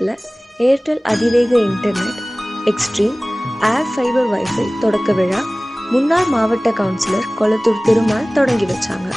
மண்டபத்தில் ஏர்டெல் அதிவேக internet Xstream air fiber wifi தொடக்க விழா முன்னாள் மாவட்ட கவுன்சிலர் கொளத்தூர் திருமால் தொடங்கி வச்சாங்க.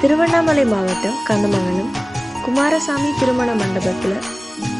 திருவண்ணாமலை மாவட்டம் கந்தமங்கலம் குமாரசாமி திருமண மண்டபத்தில்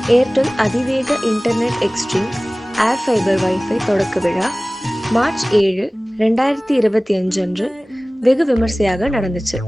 ஏர்டெல் அதிவேக internet Xstream air fiber wifi தொடக்க விழா மார்ச் ஏழு ரெண்டாயிரத்தி இருபத்தி அஞ்சு அன்று வெகு விமர்சையாக நடந்துச்சு.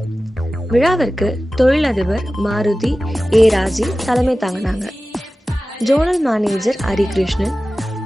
விழாவிற்கு தொழிலதிபர் மாருதி ஏ ராஜி தலைமை தாங்கினாங்க. ஜோனல் மேனேஜர் ஹரிகிருஷ்ணன்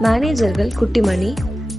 மேனேஜர்கள் குட்டிமணி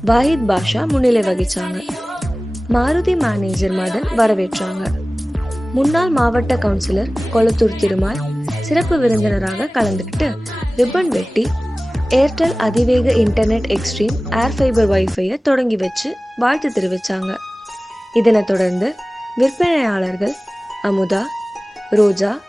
வாஹித் பாஷா முன்னிலை வகிச்சாங்க. மாருதி மேனேஜர் மதன் வரவேற்றாங்க. முன்னாள் மாவட்ட கவுன்சிலர் கொளத்தூர் திருமால் சிறப்பு விருந்தினராக கலந்துக்கிட்டு ரிப்பன் வெட்டி ஏர்டெல் அதிவேக இன்டர்நெட் எக்ஸ்ட்ரீம் ஏர் ஃபைபர் வைஃபையை தொடங்கி வச்சு வாழ்த்து தெரிவித்தாங்க இதனைத் தொடர்ந்து விற்பனையாளர்கள் அமுதா ரோஜா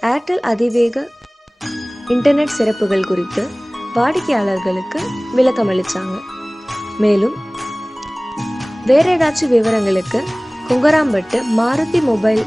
ஏர்டெல் அதிவேக இன்டர்நெட் சிறப்புகள் குறித்து வாடிக்கையாளர்களுக்கு விளக்கம் அளித்தாங்க மேலும் வேற ஏதாச்சும் விவரங்களுக்கு குங்கராம்பட்டு மாருதி மொபைல்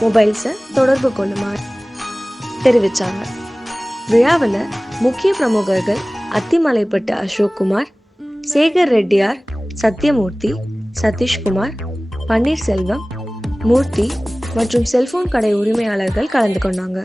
மொபைல்ஸை தொடர்பு கொள்ளுமாறு தெரிவித்தாங்க விழாவில் முக்கிய பிரமுகர்கள் அத்திமலைப்பட்டு அசோக்குமார் சேகர் ரெட்டியார் சத்யமூர்த்தி சதீஷ்குமார் பன்னீர்செல்வம் மூர்த்தி மற்றும் செல்போன் கடை உரிமையாளர்கள் கலந்து கொண்டாங்க.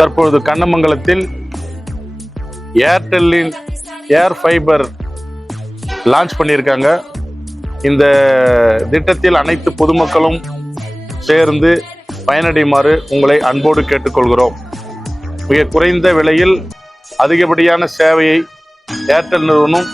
தற்பொழுது கண்ணமங்கலத்தில் ஏர்டெல்லின் ஏர் ஃபைபர் லான்ச் பண்ணியிருக்காங்க. இந்த திட்டத்தில் அனைத்து பொதுமக்களும் சேர்ந்து பயனடையுமாறு உங்களை அன்போடு கேட்டுக்கொள்கிறோம். மிக குறைந்த விலையில் அதிகப்படியான சேவையை ஏர்டெல் நிறுவனம்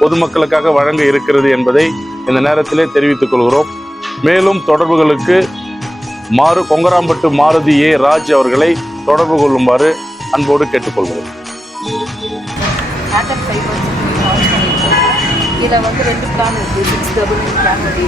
பொதுமக்களுக்காக வழங்க இருக்கிறது என்பதை இந்த நேரத்திலே தெரிவித்துக் கொள்கிறோம். மேலும் தொடர்புகளுக்கு மாறு கொங்கராம்பட்டு மாருதி ஏ ராஜ் அவர்களை தொடர்பு கொள்ளுமாறு அன்போடு கேட்டுக்கொள்கிறேன். ஏர்டெல் ஃபைபர் இதில் வந்து ரெண்டு பிளான் இருக்குது சிக்ஸ் டபுள் பிளான் ஒரு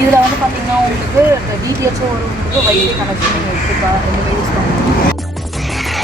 இதில் வந்து பார்த்தீங்கன்னா உங்களுக்கு டிடிஹெச்சும் உங்களுக்கு வைஃபை கனெக்ஷன் நீங்கள் எடுத்துக்கா யூஸ் பண்ணுவீங்க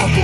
ஓகே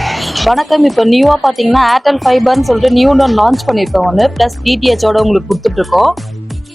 வணக்கம். இப்போ நியூவாக பார்த்தீங்கன்னா ஏர்டெல் ஃபைபர்னு சொல்லிட்டு நியூ ஒன்று லான்ச் பண்ணியிருக்கோம் ஒன்று ப்ளஸ் டிடிஹெச்சோட உங்களுக்கு கொடுத்துட்ருக்கோம்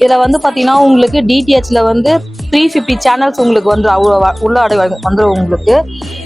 இதில் வந்து பார்த்தீங்கன்னா உங்களுக்கு டிடிஹெச்சில் வந்து த்ரீ ஃபிஃப்டி சேனல்ஸ் உங்களுக்கு வந்து அவ்வளோ உள்ளாடை வந்துடும் உங்களுக்கு.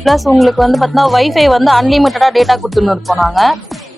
ப்ளஸ் உங்களுக்கு வந்து பார்த்தீங்கன்னா வைஃபை வந்து அன்லிமிட்டடாக டேட்டா கொடுத்துன்னு இருப்போம் நாங்கள்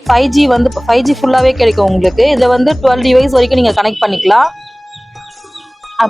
ஃபைவ் ஜி வந்து ஃபைவ் ஜி ஃபுல்லாகவே கிடைக்கும் உங்களுக்கு. இதில் வந்து டுவெல் டிவைஸ் வரைக்கும் நீங்கள் கனெக்ட் பண்ணிக்கலாம்.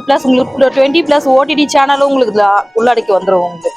ப்ளஸ் உங்களுக்கு டுவெண்ட்டி ப்ளஸ் ஓடிடி சேனலும் உங்களுக்கு இதில் உள்ளடக்கி வந்துடும் உங்களுக்கு.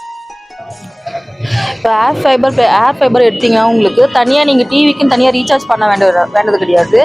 இப்போ ஏர் ஃபைபர் ஏர் ஃபைபர் எடுத்தீங்கன்னா உங்களுக்கு தனியாக நீங்கள் டிவிக்குன்னு தனியாக ரீசார்ஜ் பண்ண வேண்டிய வேண்டது கிடையாது.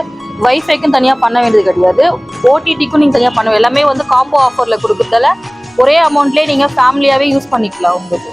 வைஃபைக்கும் தனியாக பண்ண வேண்டியது கிடையாது. ஓடிடிக்கும் நீங்கள் தனியாக பண்ண எல்லாமே வந்து காம்போ ஆஃபரில் கொடுக்குறதால ஒரே அமௌண்ட்லேயே நீங்கள் ஃபேமிலியாகவே யூஸ் பண்ணிக்கலாம் உங்களுக்கு.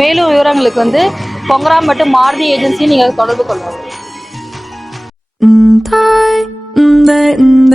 மேலும் விவரங்களுக்கு வந்து கொங்கராம்பட்டு மாருதி ஏஜென்சி நீங்கள் தொடர்பு கொள்ளலாம். இந்த.